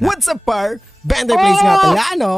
What's up, par? Bender Place nga pala, ano?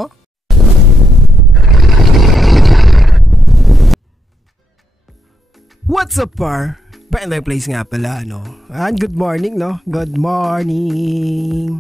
What's up, par? Bender Place nga pala, ano? And good morning, no? Good morning.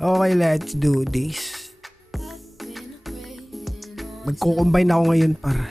Okay, let's do this. Magkukumbine ako ngayon, par.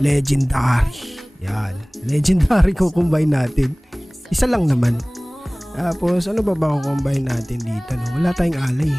Legendary. Yan. Legendary kukumbine natin. Isa lang naman. Tapos, ano ba ba kukumbine natin dito, no? Wala tayong alay.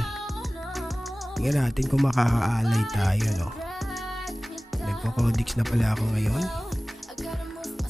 Tingnan natin kung makaka-alay tayo, no? Nagko-codex na pala ako ngayon.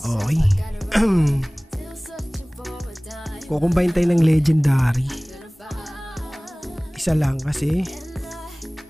Okay. Kukumbine tayo ng legendary. Isa lang kasi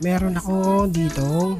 meron ako dito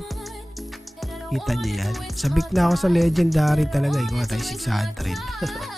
kita niyo yan. Sabik na ako sa legendary talaga. Ikaw tayo 600.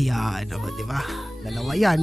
Yan, o, di ba? Dalawa yan.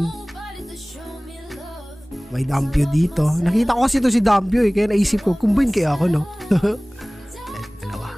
May Dampyo dito. Nakita ko kasi to si Dampyo eh. Kaya naisip ko, combine kaya ako, no? Dalawa.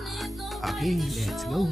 Okay, let's go.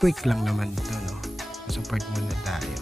Quick lang naman ito, no? Support muna tayo.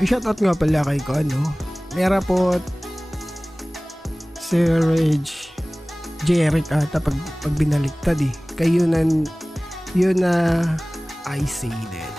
Ay, shoutout nga pala kay ko, ano? Mera po Sir Rage Jeric ata pag, pag binaliktad eh. Kayo na yun na I say din.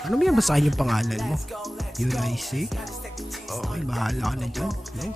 Ano mo yan basahin yung pangalan mo? Yun I say? Okay, bahala ka na dyan. No?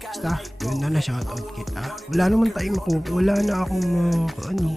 Basta, yun na na shoutout kita. Wala naman tayong makuha. Wala na akong uh, ano.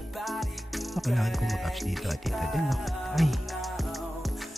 Ah, kailangan ko mag-ups dito at dito din. No? Ay,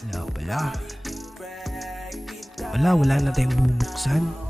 wala pala. Wala, wala na tayong bubuksan.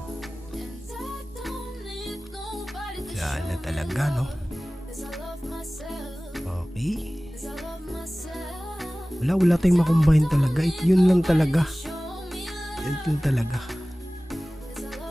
Wala na talaga, no? Okay. Wala, wala tayong makombine talaga. It, yun lang talaga. Yun lang talaga.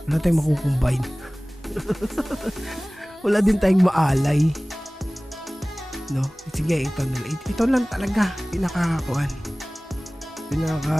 Wala tayong makukombine. wala din tayong maalay. No? Sige, ito na lang. Ito lang talaga. Pinakakuan. Pinaka...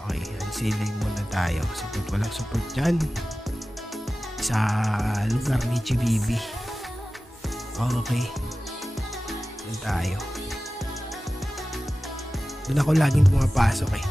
Okay, unsealing muna tayo. Support, walang support dyan. Sa lugar ni Chibibi. Okay. Doon tayo. Doon ako laging pumapasok eh.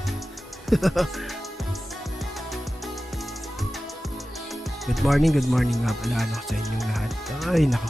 good morning, good morning nga pala ano, sa inyong lahat. Ay, nako.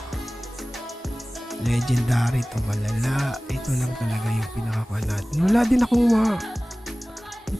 Legendary to malala. Ito lang talaga yung pinakakuha natin. Wala din akong ma...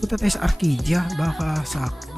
Punta tayo sa Arcadia. Baka sakto.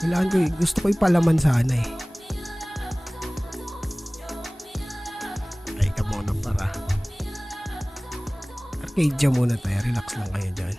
Kailangan ko, gusto ko ipalaman sana eh. Ay ka muna para. Arcadia muna tayo. Relax lang kayo dyan.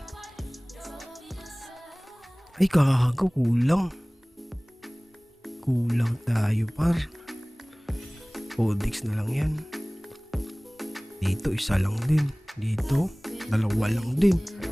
Ay kakago, kulang. Kulang tayo par. Codex na lang yan. Dito isa lang din. Dito dalawa lang din.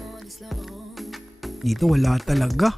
Dito wala talaga.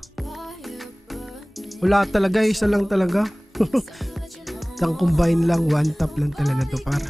Wala talaga, isa lang talaga. Isang combine lang, one tap lang talaga to par.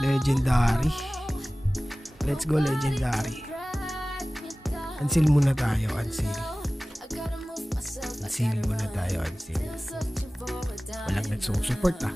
Legendary. Let's go legendary. Unseal muna tayo, unseal. Unseal muna tayo, unseal. Walang nagsusupport ah.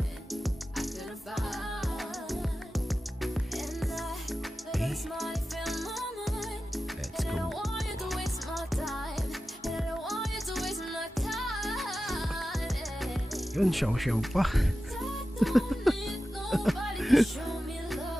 Yun, show-show pa.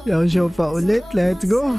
show-show pa ulit. Let's go.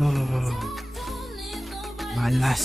Oh. Malas.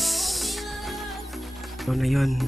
Ito na yun.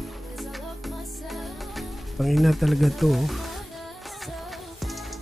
Pangina talaga to.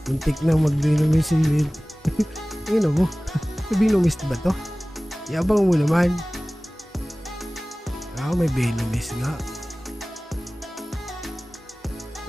Muntik na mag-dinomis si Ano mo? Binomis ba to? Yabang mo naman. Ah, may Venomist nga.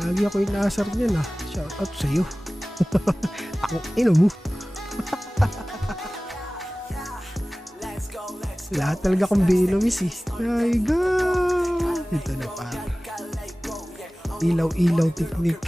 Lagi ako inaasar niyan ah. Shout out sa'yo. ako, ino mo. Lahat talaga akong Venomist eh. Ay, God. Ito na pa. Ilaw-ilaw technique.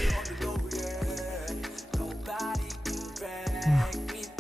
Ah,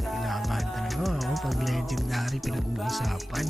Kinabahan talaga ako pag legendary pinag-uusapan.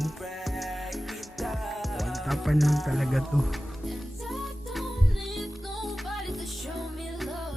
Stapan lang talaga to.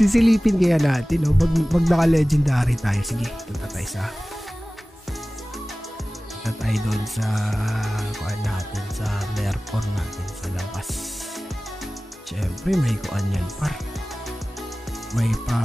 Sisilipin kaya natin, no? Mag, mag naka-legendary tayo. Sige, punta tayo sa punta tayo doon sa kuan natin, sa Mercor natin sa labas. Siyempre, may kuan yan, par. May pa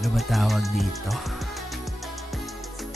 ano ba tawag dito?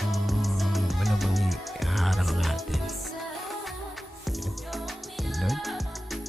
Um, ano bang iharang natin? Load.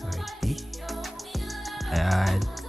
Righty. Ayan.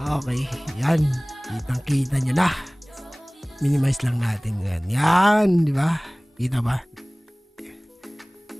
Okay. Yan. Kitang kita nyo na. Minimize lang natin yan. Yan. Di ba? Kita ba?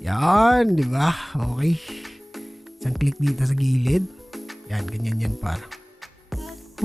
Yan. Di ba? Okay. Isang click dito sa gilid. Yan. Ganyan yan para.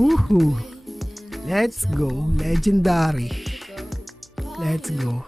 Woohoo. Let's go. Legendary. Let's go.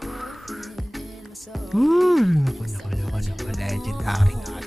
Hmm. Naku, naku, naku, naku. Legendary nga.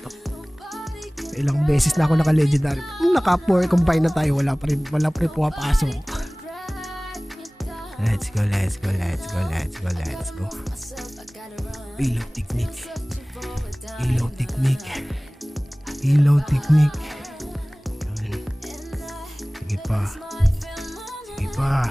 Ilang beses na ako naka-legendary. Hmm, Naka-4 combine na tayo. Wala pa rin, wala pa rin pumapasok. Let's go, let's go, let's go, let's go, let's go. Ilaw technique. Ilaw technique. Ilaw technique. Yan. Sige pa. Sige pa.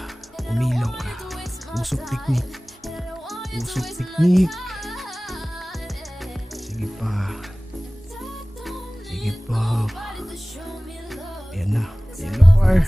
Umilaw ka. Usok technique. Usok technique. Sige pa. Sige pa. Ayan na. Ayan na par.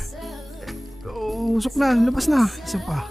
Oh, usok na. Labas na. Isa pa.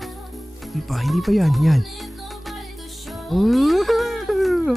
Hindi pa. Hindi pa yan. Yan. Uh,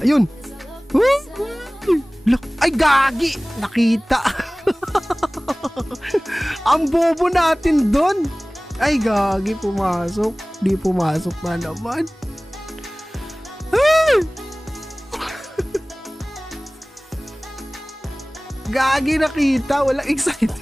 Ayun. Ay, gagi. Nakita. Ang bobo natin doon. Ay, gagi. Pumasok. Di pumasok na naman. Gagi nakita. Walang excited.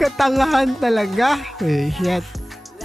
Katangahan talaga. Eh, shit.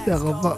Ako po.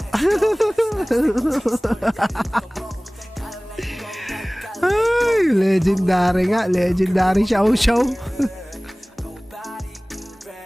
Ay, legendary nga. Legendary show show.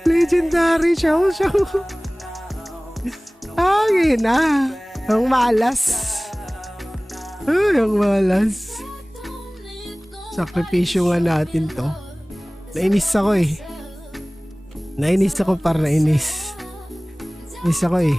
legendary show show. Ay, na. Ang malas. Ay, ang malas. Sakripisyo nga natin to. Nainis ako eh. Nainis ako para nainis. Nainis ako eh.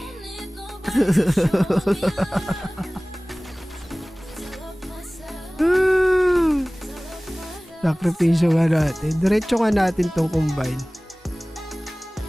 Sakripisyo nga natin. Diretso nga natin tong combine.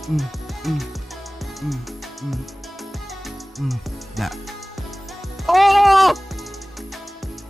Mm, mm, mm, mm, mm, da. Oh!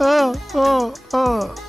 Oh, oh, oh.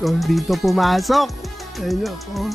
Oh, dito pumasok. Ayun ako.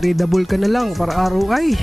Tradable ka na lang para ROI.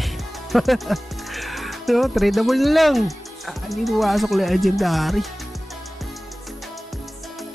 no, tradable na lang. Ah, hindi pumasok legendary.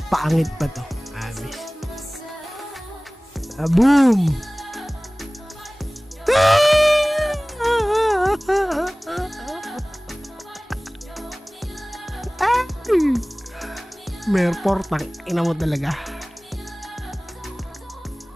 Pangit pa to. Abis. Ah, boom! Merport, ang ina mo talaga.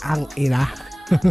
Ang ina.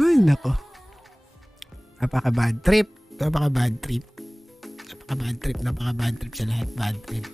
Ay, nako. Napaka bad trip. Napaka bad trip. Napaka bad trip. Napaka bad trip sa lahat. Bad trip.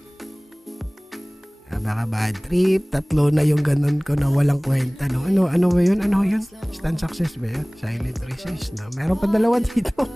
Napaka bad trip. Tatlo na yung ganun ko na walang kwenta. No? Ano, ano ba yun? Ano yun? Stand success ba yun? Silent resist. No? Meron pa dalawa dito.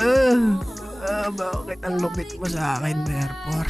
Ah, ah, bakit ang lupit mo sa akin, Merpor?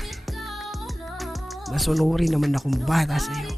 Masunuri naman akong bata sa iyo.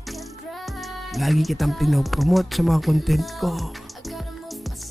Lagi kitang pinopromote sa mga content ko.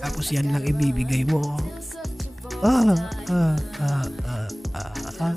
Tapos yan lang ibibigay mo. ah, ah, ah, ah, ah, ah.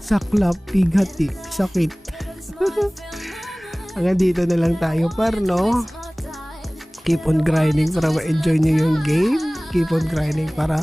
Saklap, pighati, sakit. Hanggang dito na lang tayo par, no? Keep on grinding para ma-enjoy nyo yung game. Keep on grinding para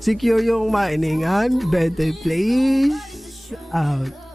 secure yung mainingan. Better place. Out.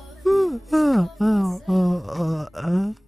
嗯嗯嗯嗯嗯。